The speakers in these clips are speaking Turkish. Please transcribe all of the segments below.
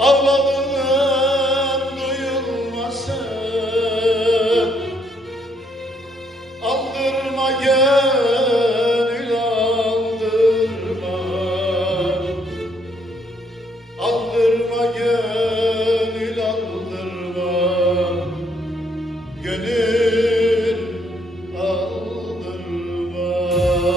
Ağladığını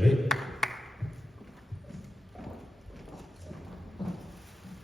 vererek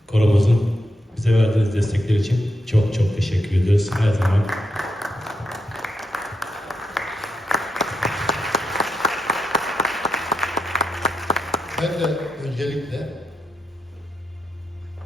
koromuzun bize verdiğiniz destekler için çok çok teşekkür ediyoruz. Her zaman Ben de öncelikle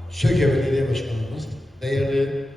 Söke Belediye Başkanımız, değerli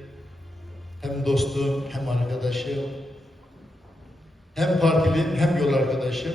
hem dostum, hem arkadaşım, hem partili, hem yol arkadaşım,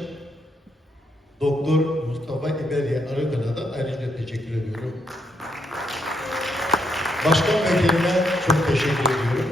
Doktor Mustafa İberiye Arıkan'a da ayrıca teşekkür ediyorum. Başkan vekilime çok teşekkür ediyorum.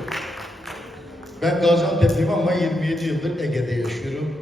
Ben Gaziantep'liyim ama 27 yıldır Ege'de yaşıyorum.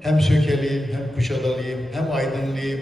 Hem Sökeliyim, hem Kuşadalıyım, hem Aydınlıyım.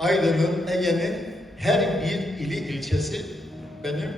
Aydın'ın, Ege'nin her bir ili ilçesi benim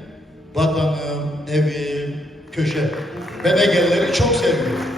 vatanım, evim, köşem. Ben Ege'lileri çok seviyorum.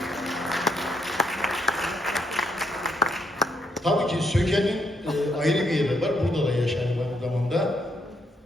Tabii ki Söke'nin e, ayrı bir yeri var. Burada da yaşarım aynı zamanda.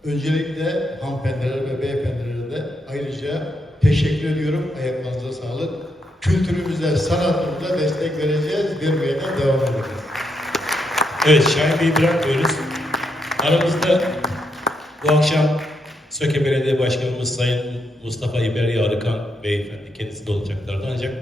Öncelikle hanımefendilere ve beyefendilere de ayrıca teşekkür ediyorum. Ayaklarınıza sağlık. Kültürümüze, sanatımıza destek vereceğiz. Vermeye de devam edeceğiz. Evet, Şahin Bey'i bırakmıyoruz. Aramızda bu akşam Söke Belediye Başkanımız Sayın Mustafa İberi Arıkan Beyefendi kendisi de olacaklardı. Ancak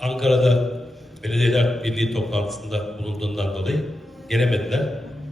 Ankara'da Belediyeler Birliği toplantısında bulunduğundan dolayı gelemediler.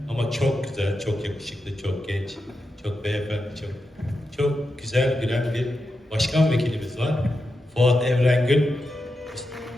Ama çok güzel, çok yakışıklı, çok genç, çok beyefendi, çok çok güzel gülen bir başkan vekilimiz var. Fuat Evrengül.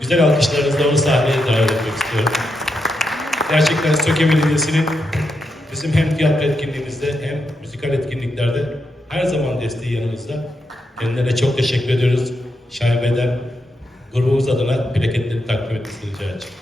Güzel alkışlarınızla onu sahneye davet etmek istiyorum. Gerçekten Söke Belediyesi'nin bizim hem tiyatro etkinliğimizde hem müzikal etkinliklerde her zaman desteği yanımızda. Kendilerine çok teşekkür ediyoruz. Şahin Bey'den grubumuz adına plaketleri takdim etmesini rica edeceğim.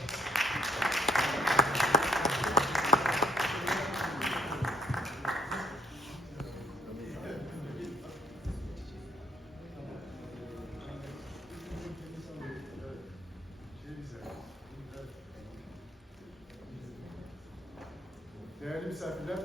Değerli misafirler,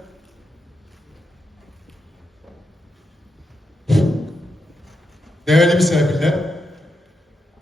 Değerli misafirler,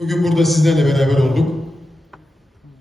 bugün burada sizlerle beraber olduk.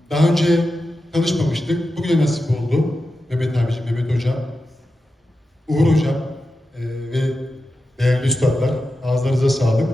Daha önce tanışmamıştık. Bugüne nasip oldu. Mehmet abicim, Mehmet hocam, Uğur hocam eee, ve değerli üstadlar, ağızlarınıza sağlık.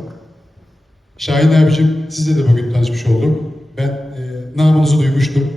Şahin abicim, sizle de bugün tanışmış olduk. Ben eee namınızı duymuştum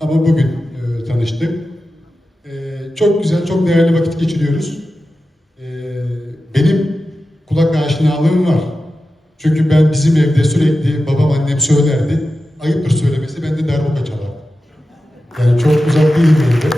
ama bugün eee, tanıştık. Ee, çok güzel, çok değerli vakit geçiriyoruz. Ee, benim kulak aşinalığım var. Çünkü ben bizim evde sürekli babam annem söylerdi. Ayıptır söylemesi, ben de darbuka çalardım. Yani çok uzak değilim evde.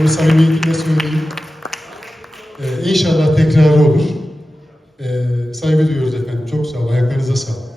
Onu samimiyetle söyleyeyim. Ee, inşallah tekrarı olur. Ee, saygı duyuyoruz efendim. Çok sağ olun. Ayaklarınıza sağlık.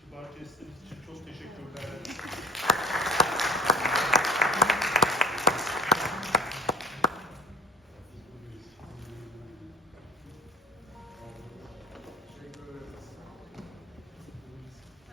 Kibar jestiniz için çok teşekkürler.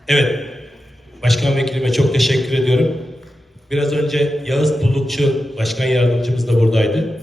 Evet, Başkan Vekilime çok teşekkür ediyorum. Biraz önce Yağız Pullukçu Başkan Yardımcımız da buradaydı.